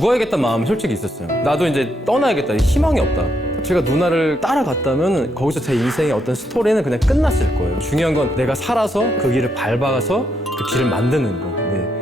죽어야겠다는 마음이 솔직히 있었어요. 나도 이제 떠나야겠다. 희망이 없다. 제가 누나를 따라갔다면 거기서 제 인생의 어떤 스토리는 그냥 끝났을 거예요. 중요한 건 내가 살아서 그 길을 밟아가서 그 길을 만드는 거. 네.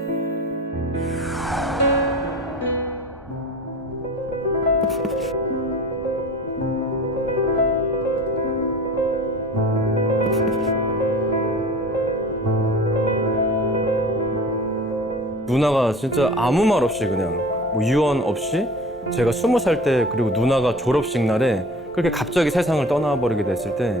누나가 진짜 아무 말 없이 그냥 뭐 유언 없이 제가 스무 살 때 그리고 누나가 졸업식 날에 그렇게 갑자기 세상을 떠나버리게 됐을 때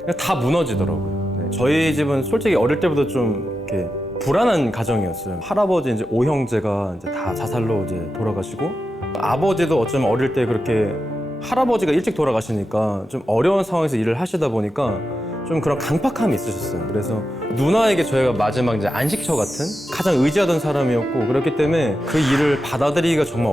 그냥 다 무너지더라고요. 네, 저희 집은 솔직히 어릴 때부터 좀 이렇게 불안한 가정이었어요. 할아버지 이제 오형제가 이제 다 자살로 이제 돌아가시고 아버지도 어쩌면 어릴 때 그렇게 할아버지가 일찍 돌아가시니까 좀 어려운 상황에서 일을 하시다 보니까 좀 그런 강팍함이 있으셨어요. 그래서 누나에게 저희가 마지막 이제 안식처 같은 가장 의지하던 사람이었고 그렇기 때문에 그 일을 받아들이기가 정말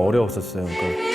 어려웠었어요. 그러니까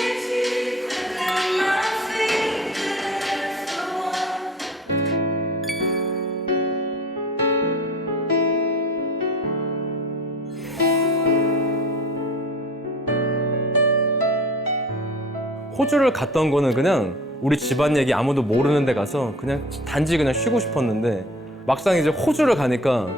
호주를 갔던 거는 그냥 우리 집안 얘기 아무도 모르는 데 가서 그냥 단지 그냥 쉬고 싶었는데 막상 이제 호주를 가니까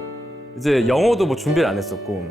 이제 영어도 뭐 준비를 안 했었고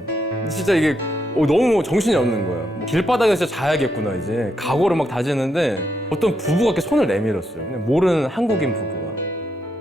진짜 이게 어, 너무 정신이 없는 거예요. 뭐 길바닥에 서 자야겠구나 이제 각오를 막 다지는데 어떤 부부가 이렇게 손을 내밀었어요. 모르는 한국인 부부가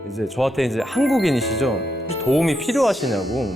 이제 저한테 이제 한국인이시죠. 도움이 필요하시냐고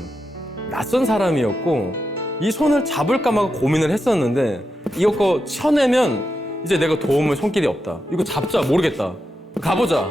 낯선 사람이었고 이 손을 잡을까 막 고민을 했었는데 이거 쳐내면 이제 내가 도움을 손길이 없다. 이거 잡자 모르겠다. 가보자.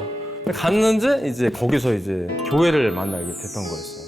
갔는데 이제 거기서 이제 교회를 만나게 됐던 거였어요.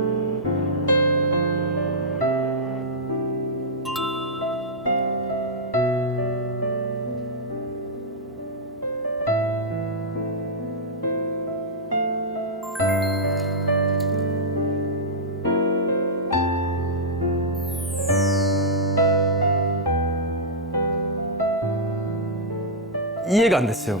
이해가 안 됐어요.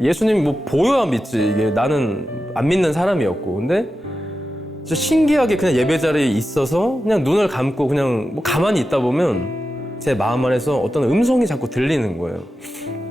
예수님 뭐 보여야 믿지. 이게 나는 안 믿는 사람이었고. 근데 진짜 신기하게 그냥 예배 자리에 있어서 그냥 눈을 감고 그냥 뭐 가만히 있다 보면 제 마음 안에서 어떤 음성이 자꾸 들리는 거예요.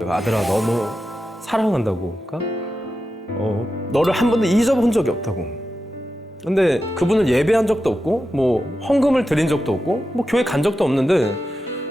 아들아, 너무 사랑한다고. 그러니까 어, 너를 한 번도 잊어본 적이 없다고. 근데 그분을 예배한 적도 없고 뭐 헌금을 드린 적도 없고 뭐 교회 간 적도 없는데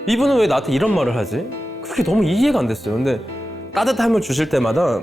이분은 왜 나한테 이런 말을 하지? 그게 너무 이해가 안 됐어요. 근데 따뜻함을 주실 때마다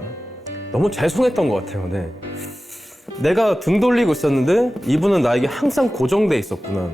너무 죄송했던 것 같아요. 네. 내가 등 돌리고 있었는데 이분은 나에게 항상 고정돼 있었구나.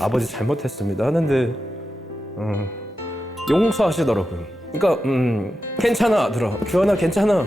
아버지 잘못했습니다 하는데 음, 용서하시더라고요. 그러니까 음, 괜찮아 아들아, 교환아 괜찮아.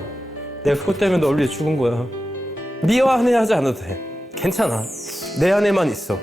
내가 그것 때문에 널 위해 죽은 거야. 미워하지 않아도 돼. 괜찮아. 내 안에만 있어.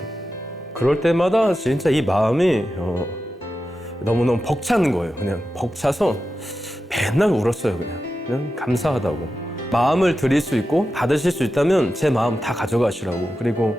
그럴 때마다 진짜 이 마음이 어, 너무너무 벅차는 거예요. 그냥 벅차서 맨날 울었어요. 그냥. 그냥 감사하다고. 마음을 드릴 수 있고 받으실 수 있다면 제 마음 다 가져가시라고. 그리고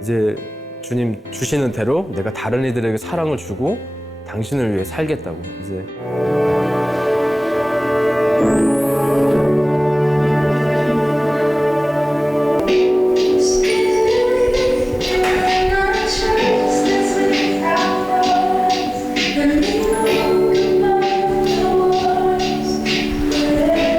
이제 주님 주시는 대로 내가 다른 이들에게 사랑을 주고 당신을 위해 살겠다고. 이제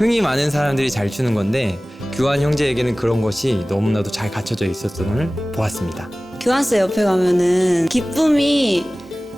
흥이 많은 사람들이 잘 추는 건데 교환 형제에게는 그런 것이 너무나도 잘 갖춰져 있었음을 보았습니다. 교환세 옆에 가면은 기쁨이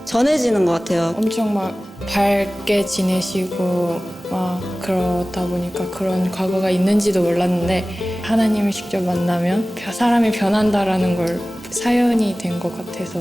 전해지는 것 같아요. 엄청 막 밝게 지내시고 막 그러다 보니까 그런 과거가 있는지도 몰랐는데 하나님을 직접 만나면 벼- 사람이 변한다라는 걸 사연이 된 것 같아서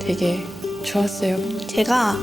되게 좋았어요. 제가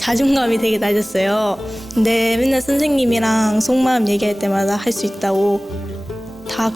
자존감이 되게 낮았어요. 근데 맨날 선생님이랑 속마음 얘기할 때마다 할 수 있다고 다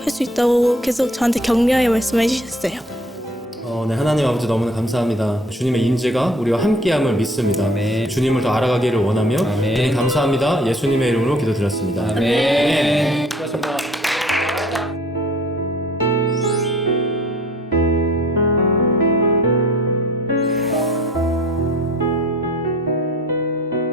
할 수 있다고 계속 저한테 격려의 말씀을 해주셨어요. 어, 네, 하나님 아버지 너무나 감사합니다. 주님의 인재가 우리와 함께함을 믿습니다. 아멘. 주님을 더 알아가기를 원하며 아멘. 주님 감사합니다. 예수님의 이름으로 기도드렸습니다. 아멘. 수고하셨습니다.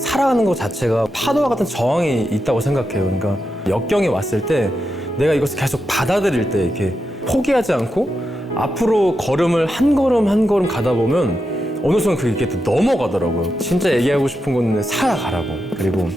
살아가는 것 자체가 파도와 같은 저항이 있다고 생각해요. 그러니까 역경이 왔을 때 내가 이것을 계속 받아들일 때 이렇게 포기하지 않고 앞으로 걸음을 한 걸음 한 걸음 가다 보면 어느 순간 그게 또 넘어가더라고요. 진짜 얘기하고 싶은 건 살아가라고 그리고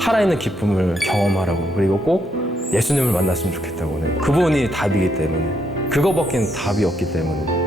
살아있는 기쁨을 경험하라고 그리고 꼭 예수님을 만났으면 좋겠다고 네. 그분이 답이기 때문에 그거밖엔 답이 없기 때문에